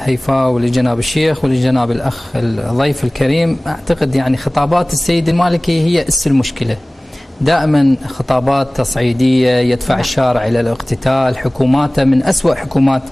هيفاء ولجناب الشيخ ولجناب الأخ الضيف الكريم. أعتقد يعني خطابات السيد المالكي هي أس المشكلة. دائما خطابات تصعيدية يدفع نعم. الشارع إلى الاقتتال حكوماته من أسوأ حكومات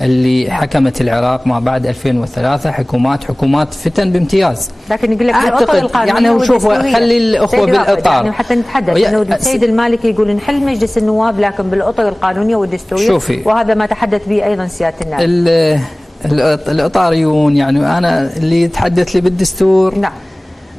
اللي حكمت العراق ما بعد 2003 حكومات حكومات فتن بامتياز. لكن يقول لك القانونيه يعني شوفوا خلي الأخوة بالإطار. يعني حتى نتحدث. انه السيد المالكي يقول نحل مجلس النواب لكن بالأطر القانونية والدستورية شوفي. وهذا ما تحدث به أيضا سيادة النائب. الإطاريون يعني أنا اللي يتحدث لي بالدستور. نعم.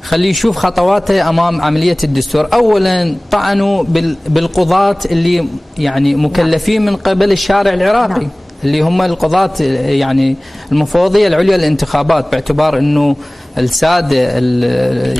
خليه يشوف خطواته أمام عملية الدستور، اولا طعنوا بالقضاة اللي يعني مكلفين من قبل الشارع العراقي نعم. اللي هم القضاة يعني المفوضية العليا للانتخابات باعتبار إنه السادة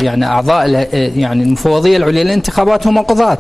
يعني أعضاء يعني المفوضية العليا للانتخابات هم قضاة.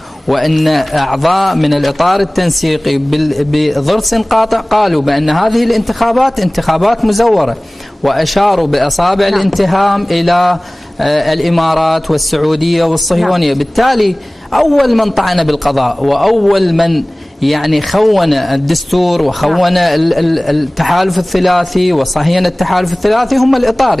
وإن أعضاء من الإطار التنسيقي بضرس قاطع قالوا بأن هذه الانتخابات انتخابات مزورة وأشاروا بأصابع نعم. الاتهام إلى آه، الإمارات والسعودية والصهيونية نعم. بالتالي أول من طعن بالقضاء وأول من يعني خون الدستور وخون نعم. التحالف الثلاثي وصهين التحالف الثلاثي هم الإطار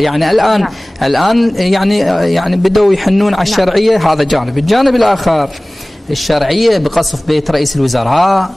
يعني الآن نعم. الآن يعني يعني بدوا يحنون على نعم. الشرعية نعم. هذا جانب الجانب الآخر الشرعية بقصف بيت رئيس الوزراء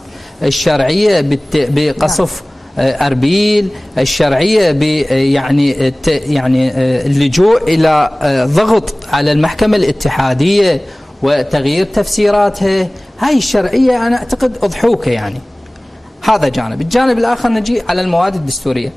الشرعية بقصف. أربيل الشرعية ب يعني يعني اللجوء إلى ضغط على المحكمة الاتحادية وتغيير تفسيراتها هاي الشرعية أنا أعتقد اضحوكه يعني. هذا جانب. الجانب الآخر نجي على المواد الدستورية.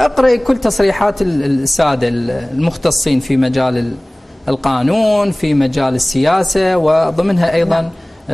أقرأ كل تصريحات السادة المختصين في مجال القانون في مجال السياسة وضمنها أيضا نعم.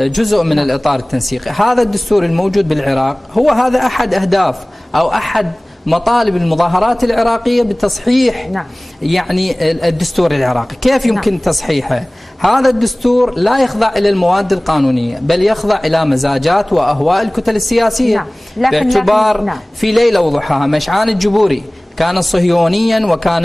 جزء من الإطار التنسيقي هذا الدستور الموجود بالعراق هو هذا أحد أهداف أو أحد مطالب المظاهرات العراقية بتصحيح نعم. يعني الدستور العراقي كيف يمكن نعم. تصحيحه هذا الدستور لا يخضع إلى المواد القانونية بل يخضع إلى مزاجات واهواء الكتل السياسية نعم. لكن باعتبار لكن نعم. في ليلة وضحاها مشعان الجبوري كان صهيونيا وكان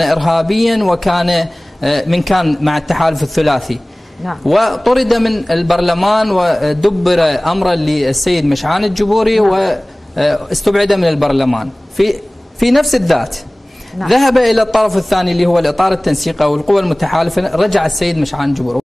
ارهابيا وكان من كان مع التحالف الثلاثي نعم. وطرد من البرلمان ودبر امرا للسيد مشعان الجبوري نعم. واستبعد من البرلمان في في نفس الذات نعم. ذهب إلى الطرف الثاني اللي هو الإطار التنسيقي أو القوى المتحالفة رجع السيد مشعان الجبوري